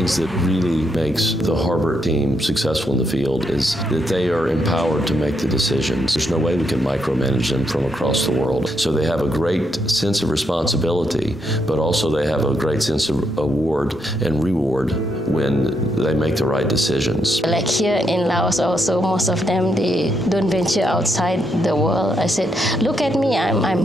things that really makes the Harbert team successful in the field is that they are empowered to make the decisions. There's no way we can micromanage them from across the world. So they have a great sense of responsibility, but also they have a great sense of award and reward when they make the right decisions. Like here in Laos also, most of them, they don't venture outside the world. I said, look at me, I'm, I'm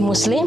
Muslim.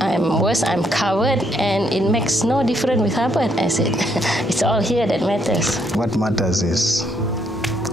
I'm worse, I'm covered, and it makes no difference with Harbert. I said, it's all here that matters. What matters is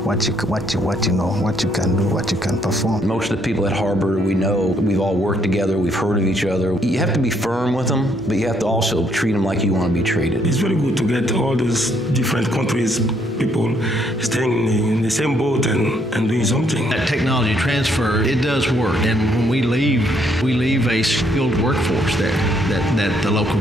what you what you what you know, what you can do, what you can perform. Most of the people at Harbert we know, we've all worked together, we've heard of each other. You have to be firm with them, but you have to also treat them like you want to be treated. It's very good to get all those different countries people staying in the same boat and, and doing something. That technology transfer, it does work. And when we leave, we leave a skilled workforce there that, that the local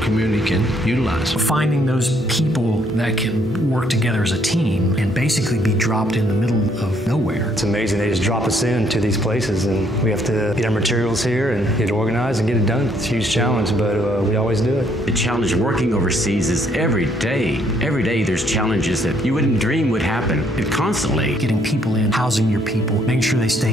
community can utilize. Finding those people that can work together as a team and basically be dropped in the middle of nowhere. It's amazing. They just drop us in to these places and we have to get our materials here and get organized and get it done. It's a huge challenge, but uh, we always do it. The challenge working overseas is every day. Every day there's challenges that you wouldn't dream would happen and constantly. Getting people in, housing your people, making sure they stay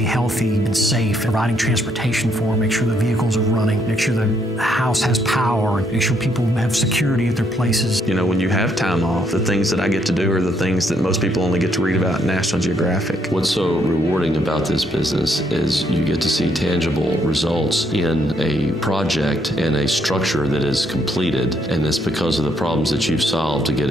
healthy and safe, providing transportation for them, make sure the vehicles are running, make sure the house has power, make sure people have security at their places. You know, when you have time off, the things that I get to do are the things that most people only get to read about in National Geographic. What's so rewarding about this business is you get to see tangible results in a project and a structure that is completed, and it's because of the problems that you've solved to get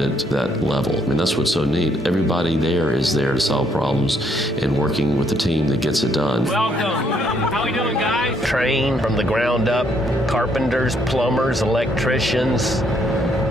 it to that level. I mean, that's what's so neat. Everybody there is there to solve problems and working with the team that gets it done. Welcome. How we doing, guys? Train from the ground up, carpenters, plumbers, electricians,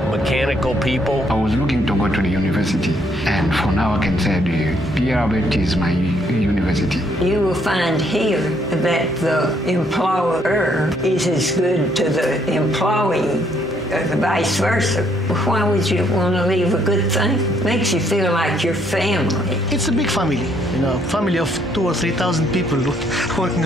mechanical people. I was looking to go to the university, and for now I can say the PRBT is my university. You will find here that the employer is as good to the employee or vice versa. Why would you want to leave a good thing? Makes you feel like your family. It's a big family, you know, family of two or three thousand people working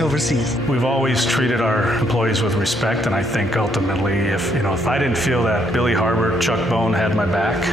overseas. We've always treated our employees with respect, and I think ultimately, if you know, if I didn't feel that Billy Harbert, Chuck Bone had my back,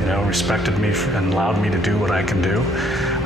you know, respected me and allowed me to do what I can do,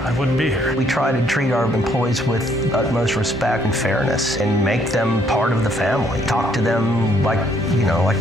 I wouldn't be here. We try to treat our employees with utmost respect and fairness and make them part of the family. Talk to them like, you know, like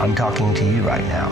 I'm talking to you right now.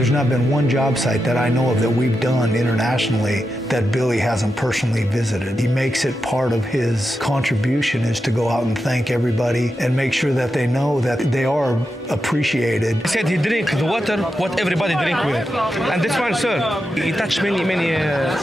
Thank you. Yes. There's not been one job site that I know of that we've done internationally that Billy hasn't personally visited. He makes it part of his contribution is to go out and thank everybody and make sure that they know that they are appreciated. He said he drink the water what everybody drink with. And this one, sir, he touched many, many, uh,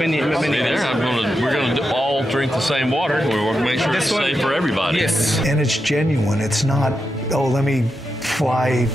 many, many. There, I'm gonna, we're going to all drink the same water. We want to make sure This it's one- safe for everybody. Yes. And it's genuine. It's not, oh, let me fly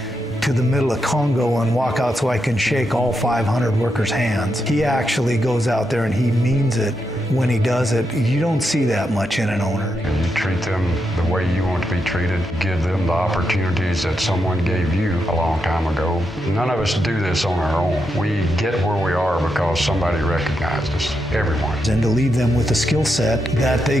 to the middle of Congo and walk out so I can shake all 500 workers' hands. He actually goes out there and he means it when he does it. You don't see that much in an owner. And you treat them the way you want to be treated, give them the opportunities that someone gave you a long time ago. None of us do this on our own. We get where we are because somebody recognized us, everyone. And to leave them with a skill set that they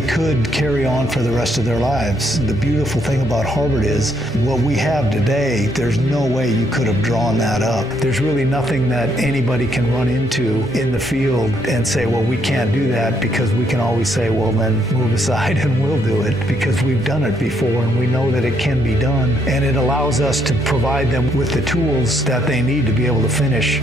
could carry on for the rest of their lives. The beautiful thing about Harbert is what we have today, there's no way you could have drawn that up. There's really nothing that anybody can run into in the field and say, well, we can't do that because we can always say, well, then move aside and we'll do it because we've done it before and we know that it can be done. And it allows us to provide them with the tools that they need to be able to finish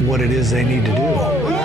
what it is they need to do.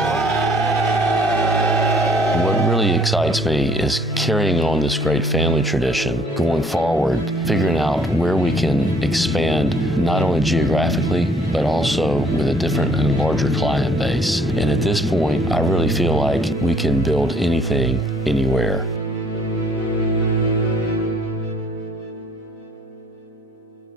Really excites me is carrying on this great family tradition, going forward, figuring out where we can expand not only geographically, but also with a different and larger client base. And at this point, I really feel like we can build anything, anywhere.